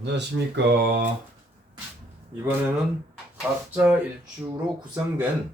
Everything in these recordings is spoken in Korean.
안녕하십니까. 이번에는 각자 일주로 구성된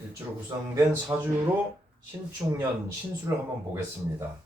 일주로 구성된 사주로 신축년 신수를 한번 보겠습니다.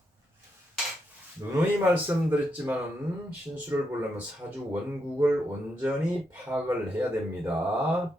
누누이 말씀드렸지만 신수를 보려면 사주 원국을 온전히 파악을 해야 됩니다.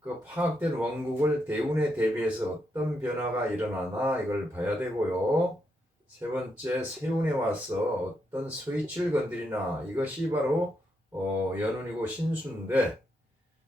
그 파악된 원국을 대운에 대비해서 어떤 변화가 일어나나 이걸 봐야 되고요. 세 번째 세운에 와서 어떤 스위치를 건드리나 이것이 바로 어, 연운이고 신수인데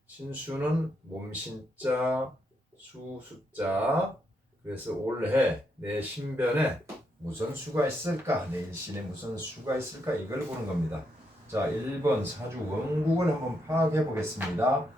신수는 몸신자 수숫자 그래서 올해 내 신변에 무슨 수가 있을까? 내 일신에 무슨 수가 있을까? 이걸 보는 겁니다. 자 1번 사주 원국을 한번 파악해 보겠습니다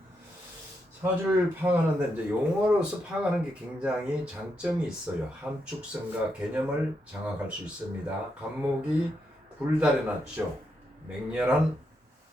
사주를 파악하는데 이제 용어로서 파악하는 게 굉장히 장점이 있어요. 함축성과 개념을 장악할 수 있습니다. 간목이 불달에 났죠. 맹렬한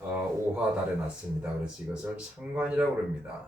어, 오화달에 났습니다. 그래서 이것을 상관이라고 합니다.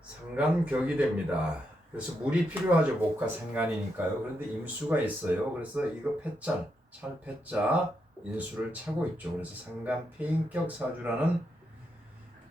상관격이 됩니다. 그래서 물이 필요하죠. 목화 상관이니까요. 그런데 임수가 있어요. 그래서 이거 패짤, 찰패자 인수를 차고 있죠. 그래서 상관 폐인격 사주라는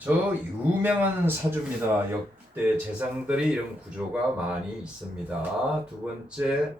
저 유명한 사주입니다. 역대 재상들이 이런 구조가 많이 있습니다. 두 번째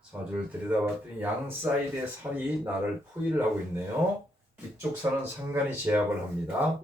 사주를 들여다봤더니 양 사이드의 살이 나를 포위를 하고 있네요. 이쪽 살은 상관이 제압을 합니다.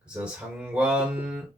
그래서 상관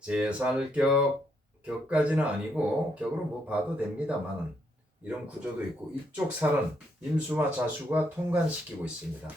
제살격 격까지는 아니고 격으로 뭐 봐도 됩니다만은 이런 구조도 있고 이쪽 살은 임수와 자수가 통관시키고 있습니다.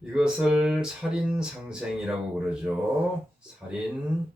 이것을 살인 상생이라고 그러죠. 살인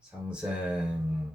상생.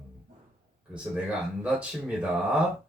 그래서 내가 안 다칩니다.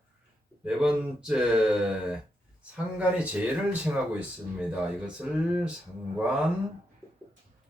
네 번째 상관이 죄를 생하고 있습니다. 이것을 상관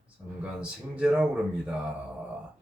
상관 생제라고 그럽니다.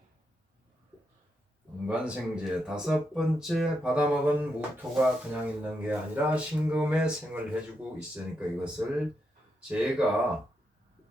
상관 생제 다섯 번째 받아먹은 무토가 그냥 있는 게 아니라 신금에 생을 해주고 있으니까 이것을 제가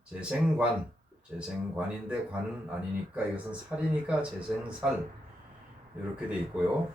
재생관 재생관인데 관은 아니니까 이것은 살이니까 재생살 이렇게 돼 있고요.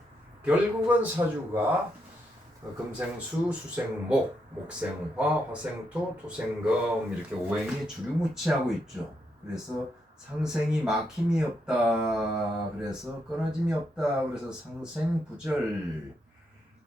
결국은 사주가 금생수, 수생목, 목생화, 화생토, 토생금 이렇게 오행이 주류무치하고 있죠. 그래서 상생이 막힘이 없다. 그래서 끊어짐이 없다. 그래서 상생 부절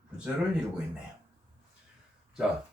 부절을 이루고 있네요. 자,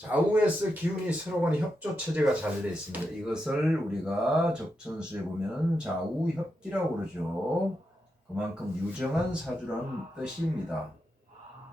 좌우에서 기운이 서로 간에 협조 체제가 잘 되어 있습니다. 이것을 우리가 적천수에 보면 좌우 협기라고 그러죠. 그만큼 유정한 사주라는 뜻입니다.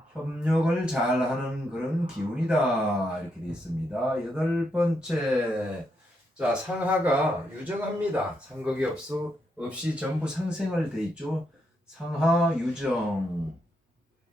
협력을 잘하는 그런 기운이다 이렇게 되어 있습니다. 여덟 번째 자 상하가 유정합니다. 상극이 없어 없이 전부 상생을 돼 있죠. 상하 유정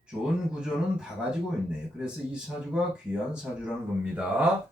좋은 구조는 다 가지고 있네요. 그래서 이 사주가 귀한 사주라는 겁니다.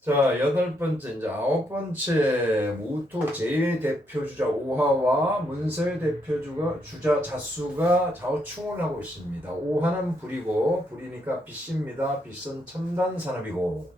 자, 여덟 번째, 이제 아홉 번째, 무토 제의 대표 주자 오하와 문서의 대표 주가 주자 자수가 좌우충을 하고 있습니다. 오하는 불이고, 불이니까 빛입니다. 빛은 첨단 산업이고,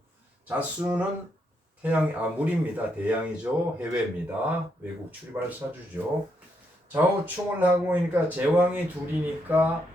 자수는 태양, 아, 물입니다. 대양이죠. 해외입니다. 외국 출발 사주죠. 좌우충을 하고 있으니까 제왕이 둘이니까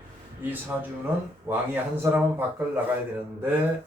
이 사주는 왕이 한 사람은 밖을 나가야 되는데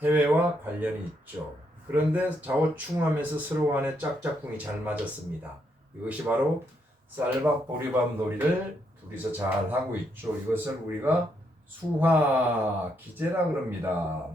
해외와 관련이 있죠. 그런데 좌우충하면서 서로 간에 짝짝꿍이 잘 맞았습니다. 이것이 바로 쌀밥 보리밥 놀이를 둘이서 잘 하고 있죠. 이것을 우리가 수화 기제라 그럽니다.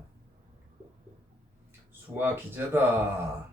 수화 기제다.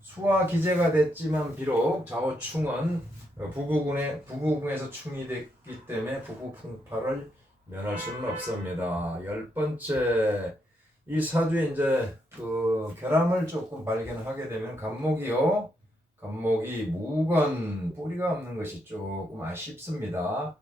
수화 기제가 됐지만 비록 좌우충은 부부군에 부부궁에서 충이 됐기 때문에 부부 풍파를 면할 수는 없습니다. 열 번째 이 사주에 이제 그 결함을 조금 발견하게 되면 간목이요. 간목이 무건 뿌리가 없는 것이 조금 아쉽습니다.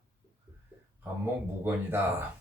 간목 무건이다.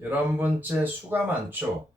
열한 번째 수가 많죠.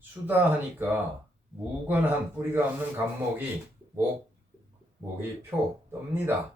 수다 하니까 무건한 뿌리가 없는 간목이 목 목이 표 떱니다.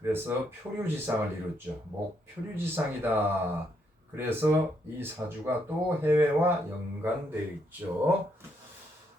그래서 표류지상을 이뤘죠. 목표류지상이다. 그래서 이 사주가 또 해외와 연관되어 있죠.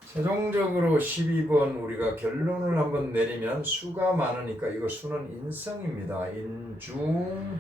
최종적으로 12번 우리가 결론을 한번 내리면 수가 많으니까 이거 수는 인성입니다. 인중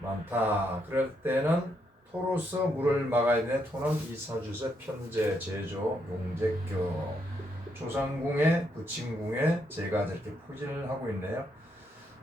많다. 그럴 때는 토로서 물을 막아야 되는 토는 이사주에서 편제, 제조, 용제교 조상궁에 부친궁에 제가 이렇게 포진을 하고 있네요.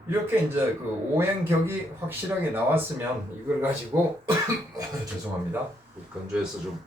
이렇게 이제 그 오행격이 확실하게 나왔으면 이걸 가지고 죄송합니다. 건조해서 좀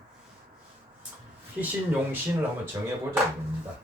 희신 용신을 한번 정해보자 이겁니다.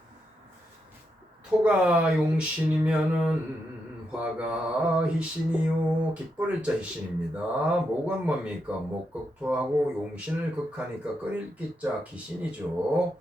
토가 용신이면은 화가 희신이요 기뻐릴 자 희신입니다. 목은 뭡니까? 목극토하고 용신을 극하니까 끓일 기자 기신이죠.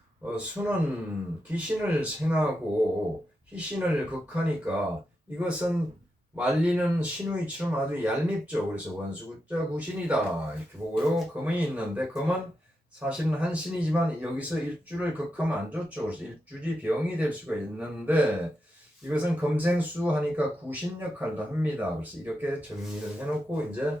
어, 수는 기신을 생하고 희신을 극하니까 이것은 말리는 신우이처럼 아주 얄밉죠. 그래서 원수 구자 구신이다 이렇게 보고요. 금이 있는데 금은 사실은 한신이지만 여기서 일주를 극하면 안 좋죠. 그래서 일주지 병이 될 수가 있는데 이것은 금생수 하니까 구신 역할도 합니다. 그래서 이렇게 정리를 해놓고 이제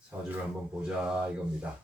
사주를 한번 보자 이겁니다.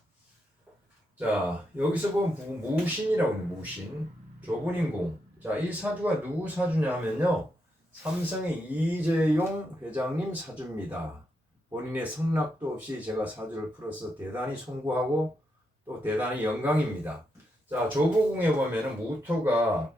자 여기서 보면 무- 무신이라고 있는 무신 조분인공. 자이 사주가 누구 사주냐면요. 삼성의 이재용 회장님 사주입니다. 본인의 성락도 없이 제가 사주를 풀어서 대단히 송구하고 또 대단히 영광입니다. 자 조보궁에 보면은 무토가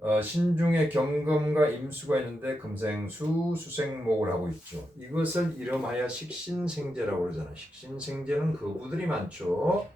어, 신중에 경금과 임수가 있는데 금생수 수생목을 하고 있죠. 이것을 이름하여 식신생제라고 그러잖아요. 식신생제는 거부들이 많죠.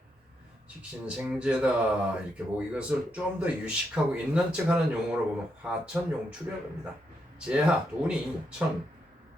식신생제다 이렇게 보고 이것을 좀 더 유식하고 있는 척하는 용어로 보면 화천용출이라고 합니다. 재하 돈이 천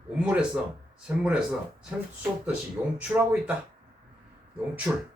운물에서 샘물에서 샘 쏟듯이 용출하고 있다. 용출.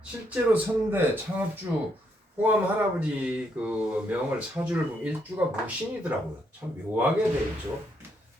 실제로 선대 창업주 호암 할아버지 그 명을 사주를 보면 일주가 무신이더라고요. 참 묘하게 돼 있죠.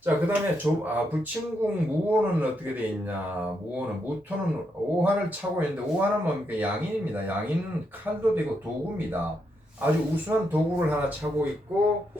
자, 그 다음에 아, 부친궁 무호는 어떻게 돼 있냐? 무호는 무토는 오한을 차고 있는데 오한은 뭡니까? 양인입니다. 양인은 칼도 되고 도구입니다. 아주 우수한 도구를 하나 차고 있고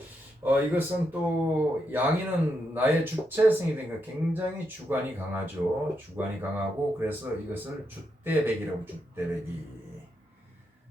어, 이것은 또 양인은 나의 주체성이 되니까 굉장히 주관이 강하죠. 주관이 강하고 그래서 이것을 주대백이라고 주대백이.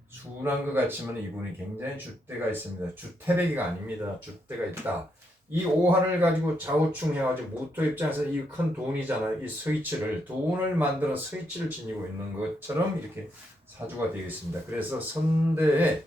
순한 것 같지만 이분이 굉장히 주대가 있습니다. 주태백이가 아닙니다. 주대가 있다. 이 오한을 가지고 좌우충 해가지고 모토 입장에서 이 큰 돈이잖아요. 이 스위치를 돈을 만드는 스위치를 지니고 있는 것처럼 이렇게 사주가 되어 있습니다. 그래서 선대의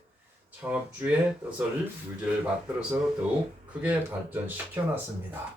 창업주의 뜻을 유지를 받들어서 더욱 크게 발전시켜 놨습니다.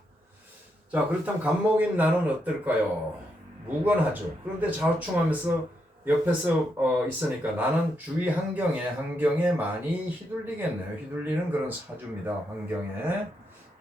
자 그렇다면 간목인 나는 어떨까요? 무건하죠. 그런데 좌우충하면서 옆에서 어, 있으니까 나는 주위 환경에 환경에 많이 휘둘리겠네요. 휘둘리는 그런 사주입니다. 환경에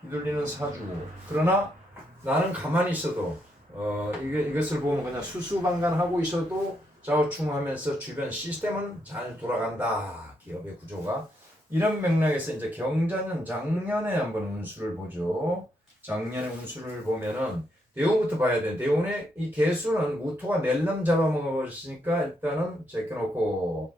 휘둘리는 사주고 그러나 나는 가만히 있어도 어, 이게, 이것을 보면 그냥 수수방관하고 있어도 좌우충하면서 주변 시스템은 잘 돌아간다. 기업의 구조가 이런 맥락에서 이제 경자년 작년에 한번 운수를 보죠. 작년의 운수를 보면은 대우부터 봐야 돼. 대우의 이 개수는 무토가 낼름 잡아먹었으니까 일단은 제껴놓고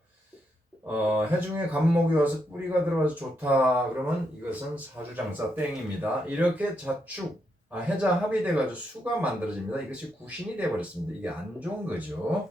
어, 해중에 간목이 와서 뿌리가 들어와서 좋다. 그러면 이것은 사주장사 땡입니다. 이렇게 자축 아, 해자 합의돼가지고 수가 만들어집니다. 이것이 구신이 돼버렸습니다. 이게 안 좋은 거죠.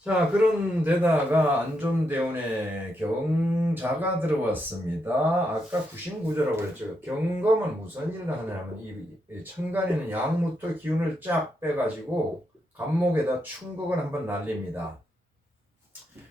자, 그런 데다가 안좀대운에 경자가 들어왔습니다. 아까 구신구조라고 그랬죠. 경검은 무슨 일을 하냐면 이 천간에는 양무토 기운을 쫙 빼가지고 간목에다 충격을 한번 날립니다.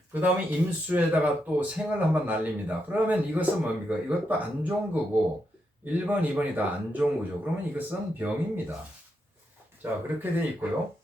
그 다음에 임수에다가 또 생을 한번 날립니다. 그러면 이것은 뭡니까? 이것도 안 좋은 거고 1번, 2번이 다 안 좋은 거죠. 그러면 이것은 병입니다. 자, 그렇게 돼 있고요.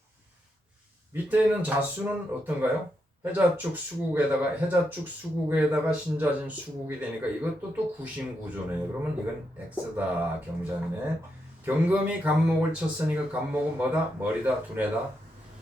밑에 있는 자수는 어떤가요? 해자축 수국에다가 해자축 수국에다가 신자진 수국이 되니까 이것도 또 구신 구조네요. 그러면 이건 X다 경장이네. 경금이 간목을 쳤으니까 간목은 뭐다? 머리다, 두뇌다.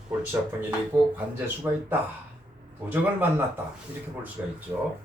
골치 아픈 일이 있고 관제수가 있다. 도적을 만났다. 이렇게 볼 수가 있죠.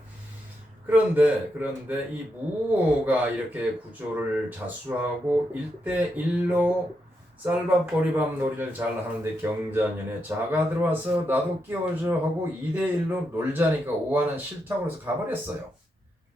그런데 그런데 이 무호가 이렇게 구조를 자수하고 1대 1로 쌀밥 보리밥 놀이를 잘 하는데 경자년에 자가 들어와서 나도 끼워줘 하고 2대1로 놀자니까 오화는 싫다고 해서 가버렸어요.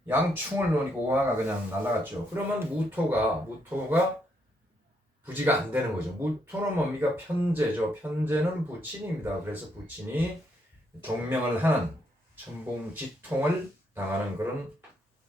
양충을 놓으니까 오화가 그냥 날아갔죠. 그러면 무토가 무토가 부지가 안 되는 거죠. 무토는 뭡니까? 편제죠. 편제는 부친입니다. 그래서 부친이 종명을 하는 천봉지통을 당하는 그런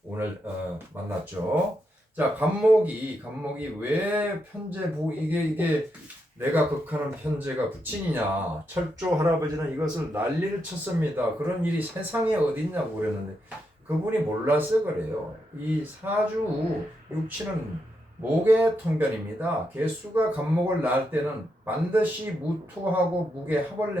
오늘 어, 만났죠. 자, 간목이 간목이 왜 편제부 이게 이게 내가 극하는 편제가 부친이냐 철조 할아버지는 이것을 난리를 쳤습니다. 그런 일이 세상에 어딨냐고 그랬는데 그분이 몰라서 그래요. 이 사주 육치는 목의 통변입니다. 개수가 간목을 낳을 때는 반드시 무토하고 무게 합을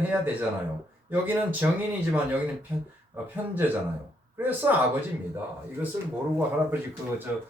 해야 되잖아요. 여기는 정인이지만 여기는 편, 어, 편제잖아요. 그래서 아버지입니다. 이것을 모르고 할아버지 그저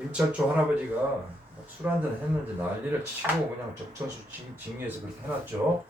임철조 할아버지가 술 한잔 했는지 난리를 치고 그냥 적천수 징- 징계해서 그렇게 해놨죠.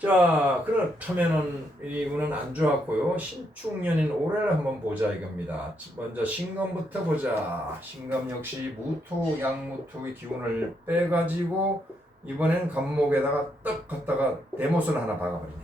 자, 그렇다면은 이 운은 안 좋았고요. 신축년인 올해를 한번 보자 이겁니다. 먼저 신금부터 보자. 신금 역시 무토, 양무토의 기운을 빼가지고 이번엔 간목에다가 떡 갖다가 대못을 하나 박아버리네.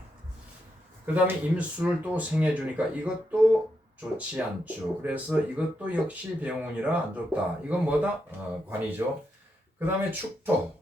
그 다음에 임수를 또 생해주니까 이것도 좋지 않죠. 그래서 이것도 역시 병운이라 안 좋다. 이건 뭐다? 어, 관이죠. 그 다음에 축토.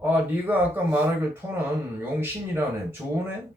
아, 네가 아까 말하길 토는 용신이라네. 좋으네.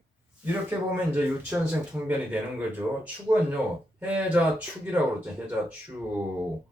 이렇게 보면 이제 유치원생 통변이 되는 거죠. 축은요, 해자축이라고 그러죠. 해자축.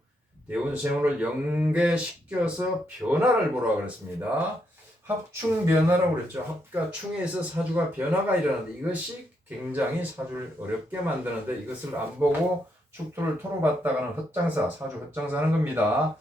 대운생운을 연계시켜서 변화를 보라 그랬습니다. 합충 변화라고 그랬죠. 합과 충에서 사주가 변화가 일어나는데 이것이 굉장히 사주를 어렵게 만드는데 이것을 안 보고 축토를 토로 봤다가는 헛장사, 사주 헛장사 하는 겁니다.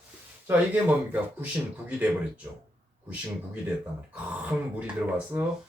자, 이게 뭡니까? 구신 국이 돼버렸죠. 구신 국이 됐단 말이에요. 큰 물이 들어와서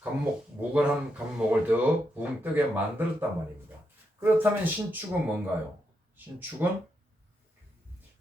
간목, 무건한 간목을 더 붕 뜨게 만들었단 말입니다. 그렇다면 신축은 뭔가요? 신축은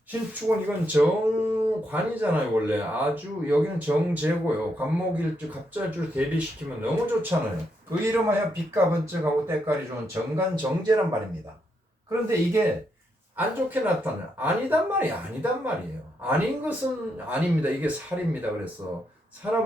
신축은 이건 정 관이잖아요 원래. 아주 여기는 정제고요. 관목일주 갑자일주를 대비시키면 너무 좋잖아요. 그 이름하여 빛과 번쩍하고 때깔이 좋은 정관정제란 말입니다. 그런데 이게 안 좋게 나타나요. 아니단 말이 아니단 말이에요. 아닌 것은 아닙니다. 이게 살입니다 그래서.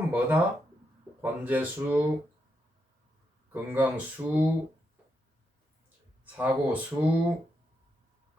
뭐다? 관제수 건강수 사고수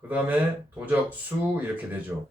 그 다음에 도적수 이렇게 되죠.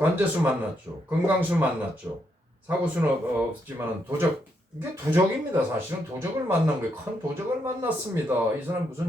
관제수 만났죠. 건강수 만났죠. 사고수는 없- 없지만 도적 이게 도적입니다. 사실은 도적을 만난 거예요. 큰 도적을 만났습니다. 이 사람 무슨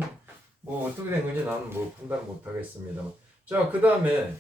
뭐 어떻게 된 건지 나는 뭐 판단 못 하겠습니다. 자, 그 다음에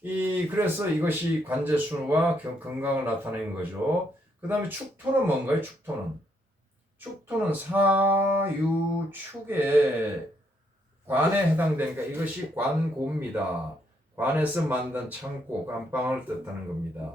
이 그래서 이것이 관제수와 경- 건강을 나타내는 거죠. 그 다음에 축토는 뭔가요? 축토는 축토는 사유축의 관에 해당되니까 이것이 관고입니다. 관에서 만든 창고, 깜빵을 뜻하는 겁니다.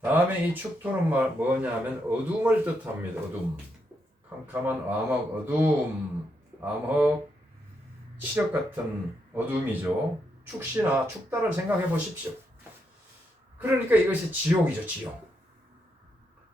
다음에 이 축토는 말- 뭐냐면 어둠을 뜻합니다. 어둠. 캄캄한 암흑, 어둠, 암흑, 치력 같은 어둠이죠. 축시나 축다를 생각해 보십시오. 그러니까 이것이 지옥이죠, 지옥.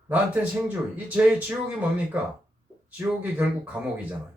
나한테는 생지옥. 이 제 지옥이 뭡니까? 지옥이 결국 감옥이잖아요.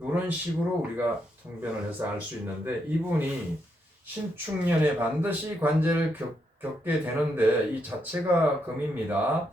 이런 식으로 우리가 통변을 해서 알 수 있는데 이분이 신축년에 반드시 관제를 겪, 겪게 되는데 이 자체가 금입니다.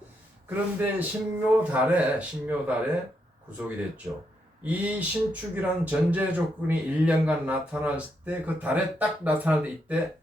그런데 신묘달에 신묘달에 구속이 됐죠. 이 신축이란 전제 조건이 1년간 나타났을 때그 달에 딱 나타나는데 이때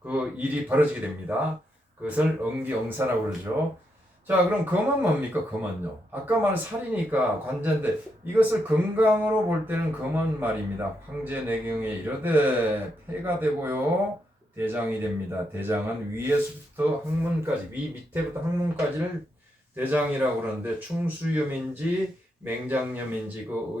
그 일이 벌어지게 됩니다. 그것을 응기응사라고 그러죠. 자, 그럼 금은 뭡니까? 금은요. 아까 말 살이니까 관제인데 이것을 건강으로 볼 때는 금은 말입니다. 황제 내경에 이르되 폐가 되고요. 대장이 됩니다. 대장은 위에서부터 항문까지 위 밑에부터 항문까지를 대장이라고 그러는데 충수염인지 맹장염인지 그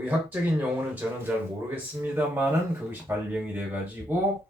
의학적인 용어는 저는 잘 모르겠습니다만은 그것이 발병이 돼 가지고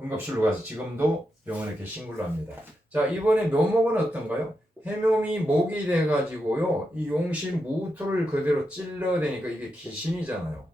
응급실로 가서 지금도 병원에 계신 걸로 압니다. 자 이번에 묘목은 어떤가요? 해묘미 목이 돼가지고요 이 용신 무토를 그대로 찔러대니까 이게 귀신이잖아요.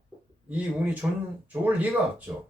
이 운이 좋, 좋을 리가 없죠.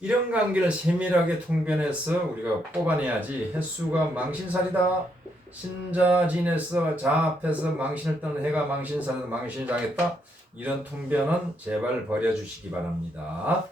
이런 관계를 세밀하게 통변해서 우리가 뽑아내야지 횟수가 망신살이다. 신자진에서 자 앞에서 망신을 떠는 해가 망신살에서 망신을 당했다. 이런 통변은 제발 버려주시기 바랍니다.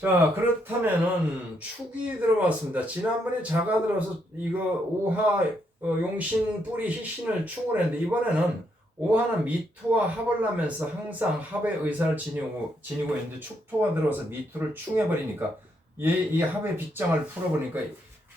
자 그렇다면은 축이 들어왔습니다. 지난번에 자가 들어서 이거 오하 어, 용신 뿌리 희신을 축을 했는데 이번에는 오하는 미토와 합을 하면서 항상 합의 의사를 지니고 지니고 있는데 축토가 들어서 미토를 충해 버리니까 이, 이 합의 빗장을 풀어버리니까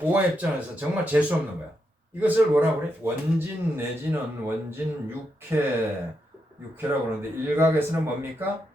오하 입장에서 정말 재수 없는 거야. 이것을 뭐라 그래? 원진 내지는 원진 육회 육회라고 그러는데 일각에서는 뭡니까?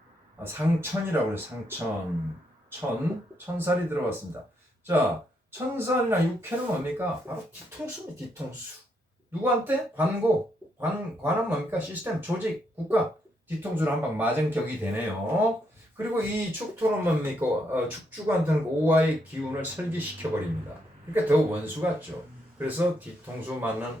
아, 상천이라고 그래요. 상천. 천. 천살이 들어갔습니다. 자, 천선이나 육회는 뭡니까? 바로 뒤통수입니다. 뒤통수. 누구한테? 관고. 관, 관은 뭡니까? 시스템, 조직, 국가. 뒤통수를 한 방 맞은 격이 되네요. 그리고 이 축토는 뭡니까? 어, 축주한테는 오화의 기운을 설기시켜 버립니다. 그러니까 더 원수 같죠. 그래서 뒤통수 맞는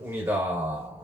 운이다.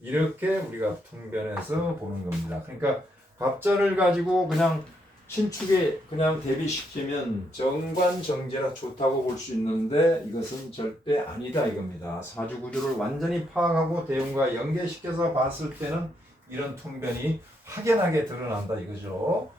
이렇게 우리가 통변해서 보는 겁니다. 그러니까 갑자를 가지고 그냥 신축에 그냥 대비시키면 정관정제라 좋다고 볼 수 있는데 이것은 절대 아니다 이겁니다. 사주 구조를 완전히 파악하고 대운과 연계시켜서 봤을 때는 이런 통변이 확연하게 드러난다 이거죠.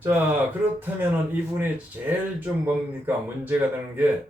자 그렇다면은 이분이 제일 좀 뭡니까 문제가 되는 게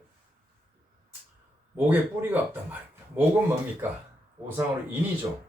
목에 뿌리가 없단 말입니다. 목은 뭡니까 오상으로 인이죠.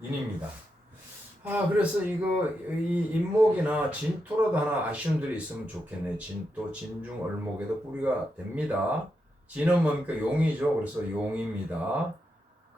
인입니다. 아 그래서 이거 이 인목이나 진토라도 하나 아쉬운 들이 있으면 좋겠네. 진토, 진중, 얼목에도 뿌리가 됩니다. 진은 뭡니까 용이죠. 그래서 용입니다.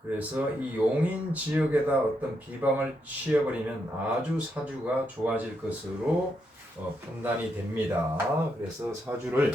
그래서 이 용인 지역에다 어떤 비방을 치어버리면 아주 사주가 좋아질 것으로 어, 판단이 됩니다. 그래서 사주를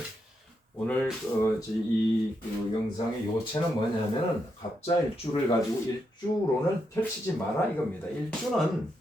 오늘 어, 지- 이, 그 영상의 요체는 뭐냐면은 갑자 일주를 가지고 일주론을 펼치지 마라 이겁니다. 일주는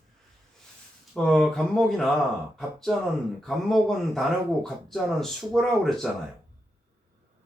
어, 갑목이나 갑자는 갑목은 단어고 갑자는 수거라고 그랬잖아요.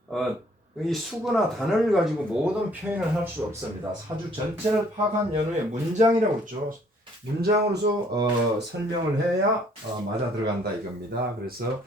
어, 이 수거나 단어를 가지고 모든 표현을 할 수 없습니다. 사주 전체를 파악한 연후에 문장이라고 했죠. 문장으로서 어, 설명을 해야 어, 맞아 들어간다 이겁니다. 그래서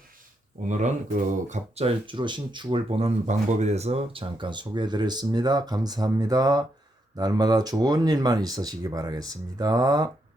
오늘은 그 갑자일주로 신축을 보는 방법에 대해서 잠깐 소개해 드렸습니다. 감사합니다. 날마다 좋은 일만 있으시기 바라겠습니다.